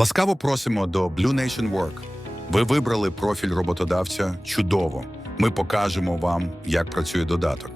Ласкаво просимо до Blue Nation Work. Ви вибрали профіль роботодавця чудово. Ми покажемо вам, як працює додаток.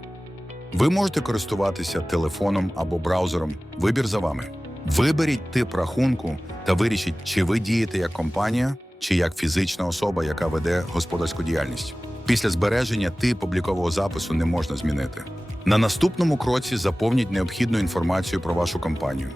Ви можете користуватися телефоном або браузером. Вибір за вами. Виберіть тип рахунку та вирішіть, чи ви дієте як компанія, чи як фізична особа, яка веде господарську діяльність. Після збереження тип облікового запису не можна змінити. На наступному кроці заповніть необхідну інформацію про вашу компанію.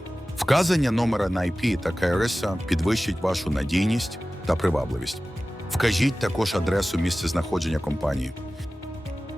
Вказання номера на IP та КРС підвищить вашу надійність та привабливість. Вкажіть також адресу місцезнаходження компанії.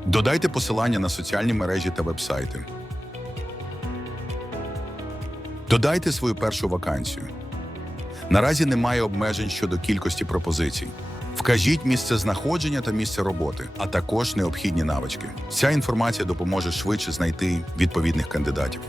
Додайте посилання на соціальні мережі та вебсайти. Додайте свою першу вакансію. Наразі немає обмежень щодо кількості пропозицій. Вкажіть місце знаходження та місце роботи, а також необхідні навички. Ця інформація допоможе швидше знайти відповідних кандидатів.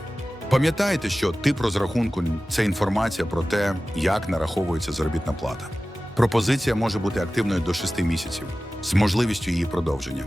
Пам'ятайте, що тип розрахунку це інформація про те, як нараховується заробітна плата. Пропозиція може бути активною до 6 місяців з можливістю її продовження.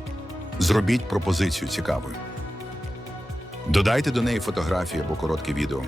Зробіть пропозицію цікавою. Додайте до неї фотографії або коротке відео.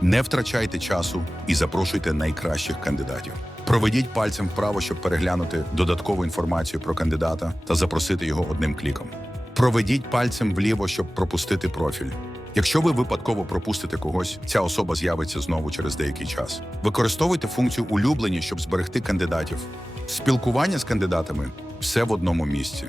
Не втрачайте часу і запрошуйте найкращих кандидатів. Проведіть пальцем вправо, щоб переглянути додаткову інформацію про кандидата та запросити його одним кліком. Проведіть пальцем вліво, щоб пропустити профіль. Якщо ви випадково пропустите когось, ця особа з'явиться знову через деякий час. Використовуйте функцію улюблені, щоб зберегти кандидатів. Спілкування з кандидатами все в одному місці.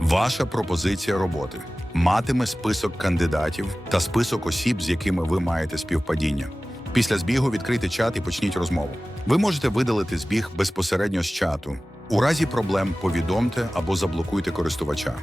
Ваша пропозиція роботи матиме список кандидатів та список осіб, з якими ви маєте співпадіння. Після збігу відкрийте чат і почніть розмову. Ви можете видалити збіг безпосередньо з чату. У разі проблем повідомте або заблокуйте користувача.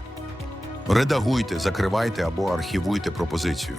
Редагуйте, закривайте або архівуйте пропозицію.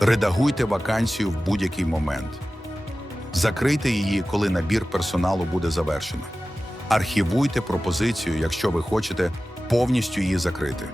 Редагуйте вакансію в будь-який момент. Закрийте її, коли набір персоналу буде завершено. Архівуйте пропозицію, якщо ви хочете повністю її закрити.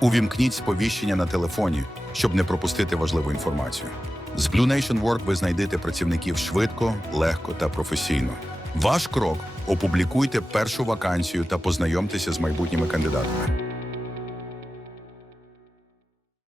Увімкніть сповіщення на телефоні, щоб не пропустити важливу інформацію. З Blue Nation Work ви знайдете працівників швидко, легко та професійно. Ваш крок опублікуйте першу вакансію та познайомтеся з майбутніми кандидатами.